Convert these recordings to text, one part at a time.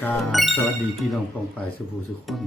พี่น้องปองไปสุภูสุขคน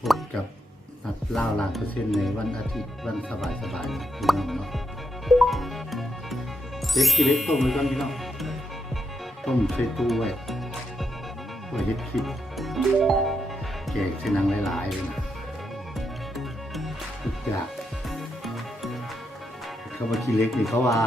พบกับนัดเล่าลานเปอร์เซ็นต์ในวันอาทิตย์วันสบายสบายพี่น้องเนาะเล็กกี่เล็กต้มไว้ก่อนพี่น้องต้มใส่ตู้ไว้ไว้เฮ็ดคลิปแกงใส่หนังหลายๆเลยนะทุกอย่างเขามากินเล็กนี่เขาว่า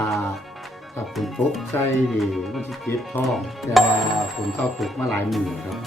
ถ้าฝนตกใส่ดิมันสิเจ็บท้องแต่ว่าฝนเข้าตกมาหลายหมื่นครับ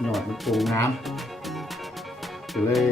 หนอดมันโป่งน้ำก็เลย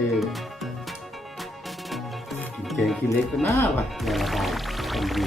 กินแกงกินเล็กก็น่าว่ะในระบายทันดี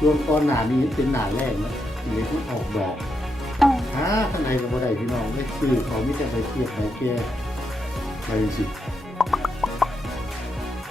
รวมตอนหนานี้เป็นหนาแรกนะกินเล็กมันออกดอกฮะข้างในกับบัไดพี่น้องไม่ซื้อเขาไม่แต่ไปเทียบไปแก่ไปสิ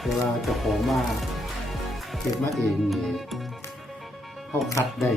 เวลาจ้าของมา เก็บมาเองนี่เขาคัดได้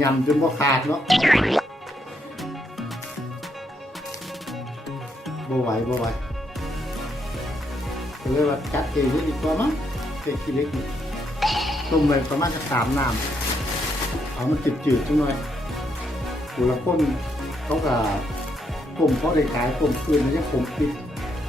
ยำจนบ่ขาดเนาะบ่ไหวบ่ไหวก็เลยว่าจัดเองเลยดีกว่ามั้งเด็กขี้เล็กนี่ต้มไปประมาณสักสามน้ำเอามันจืดๆจังหน่อยผู้ละคนเขาก็ต้มเขาได้ขายต้มคืนแล้วยังผมคิด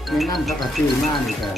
ในนั่นเขาก็ซื้อมากนี่ก็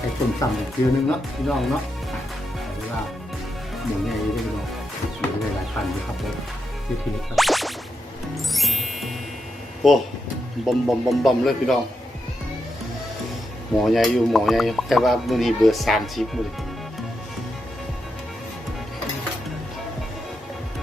ไอ้ต้มสั่งอีกเดียวนึงเนาะพี่น้องเนาะเอาเวลาหมูใหญ่ได้พี่น้องอยู่ได้หลายพันอยู่ครับผมที่พินิจครับโอ้บอมบอมบอมบอมเลยพี่น้องหมอใหญ่อยู่หมอใหญ่อยู่แต่ว่ามือนี้เบอร์สามสิบมื้อนี้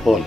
โอน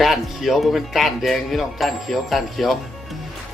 ก้านเขียวบ่เป็นก้านแดงพี่น้องก้านเขียวก้านเขียว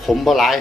ขมบ่หลาย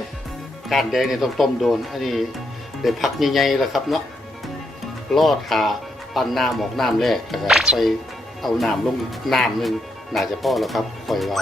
กานแดงเนี่ยต้องต้มโดน อันนี้ได้พักใหญ่ๆแล้วครับเนาะลอดขาปั้นน้ำออกน้ำแรกแล้วก็ค่อยเอาน้ำลงน้ำหนึ่งน่าจะพอแล้วครับค่อยว่า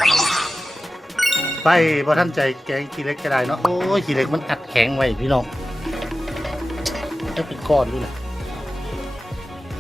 ไปพอท่านใจแกงขี้เล็กก็ได้เนาะโอ้ยขี้เล็กมันอัดแข็งไว้พี่น้องจะเป็นก้อนด้วยนะ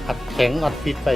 อัดแข็งอัดปิดไป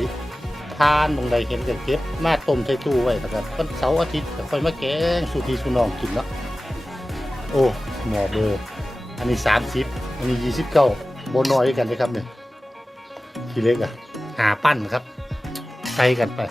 ทานตรงใดเห็นกันเก็บมาต้มใส่ตู้ไว้แล้วก็วันเสาร์อาทิตย์ค่อยมาแกงสูตรีสูน้องกินเนาะโอ้ หมอเบอร์อันนี้สามสิบอันนี้ยี่สิบเก้าโบน้อยกันนะครับเนี่ยทีเล็กอะหาปั้นครับใส่กันไป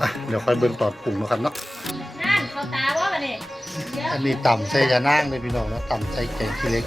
อะเดี๋ยวค่อยเบิ่งตอดปรุงนะครับเนาะนั่นเขาตาว่าบันนี้เดี๋ยวอันนี้ต่ำใส่ยานั่งเลยพี่น้องแล้วต่ำใส่แกงทีเล็ก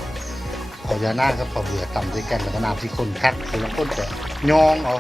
เอายานั่งกับข้าวเบื่อต่ำใส่กันแล้วก็น้ำที่คนคัดคือแล้วคนจะยองเอา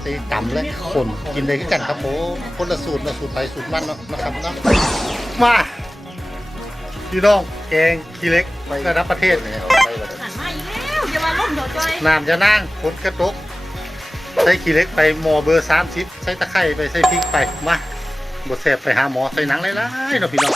ใส่ต่ำและคนกินได้คือกันครับผมคนละสูตรละสูตรไปสูตรมันเนาะนะครับเนาะมา พี่น้องแกงทีเล็กระดับประเทศเนี่ยหันมาอีกแล้วอย่ามาล้มเดี๋ยวจอยน้ำจะนั่งฝนกระตกใส่ขี้เหล็กไปหมอเบอร์สามสิบใส่ตะไคร้ไปใส่พริกไปมาบดแสบไปหาหมอใส่หนังเลยล่ะเนาะพี่น้อง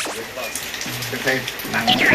เป็นไงหนังไป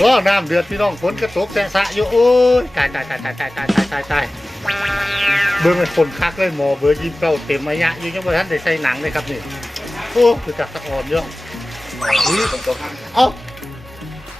ก็น้ำเดือดพี่น้องฝนกระตกแสงสะอยู่โอ้ยตายตายตายตายตายตายตายตายตายเบอร์มันคนคักเลยหมอเบอร์ยี่สิบเก้าเต็มอายะอยู่ยังบ่ทันได้ใส่หนังเลยครับนี่โอ้คือจับตะอ่อนเยอะ เอ้า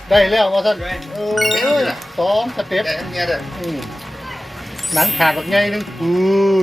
ได้แล้วว่าท่านเออสองสเต็ปอืมหนังขาดแบบไงนึงอื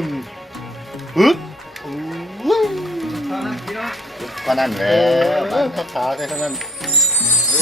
นปึ๊บอู้ก็นั่นแหเอละอขาขาใช่ทั้งนั้น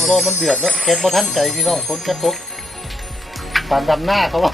ก็มันเดือดเนอะแกนบอท่านใจพี่น้องคนกระตกปานดำหน้าเขาว่า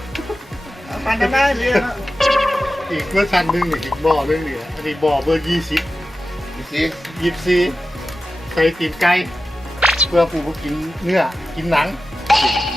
ปันจะได้เลยนะอีกเวอร์ชันหนึ่งอีกบ่อหนึงนี่อันนี้บ่อเบอร์ยี่สิบสิยี่สิบสี่ ใส่ตีนไก่เพื่อปูกินเนื้อกินหนัง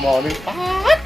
บ่อหนึ่งป๊าด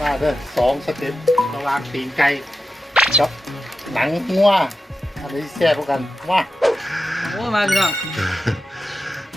มาเด้อสองสเต็ประหว่างตีนไก่กับหนังงัวอันนี้แซ่บกว่ากันมาโอ้มาพี่น้อง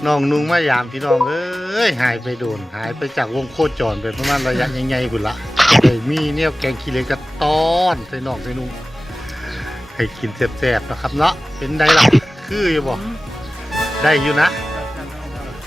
น้องนุ่งมายามพี่น้องเอ้ยหายไปโดน หายไปจากวงโคจรไปประมาณระยะใหญ่ๆพุ่นละเลยมีเนี่ยแกงขี้เหล็กกระต้อนใส่น้องใส่นุ่งให้กินแซ่บๆนะครับเนาะเป็นไดล่ะคืออยู่บ่ได้อยู่นะ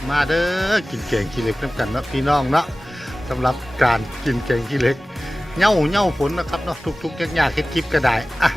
มาเด้อกินแกงขี้เหล็กน้ำกันเนาะพี่น้องเนาะสำหรับการกินแกงขี้เหล็กเหย่าเหย่าฝนนะครับเนาะทุกๆยากๆเฮ็ดคลิปก็ได้อะ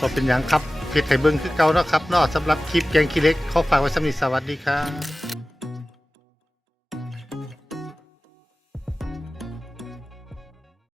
ก็เป็นอย่างครับเพจไข่เบิ้งคือเก่าเนาะครับเนาะสำหรับคลิปแกงขี้เหล็กขอฝากไว้สำหรับสวัสดีครับ